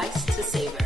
advice to savor.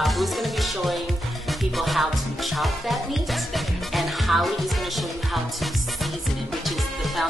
Uh, who's going to be showing people how to chop that meat, and Holly is going to show you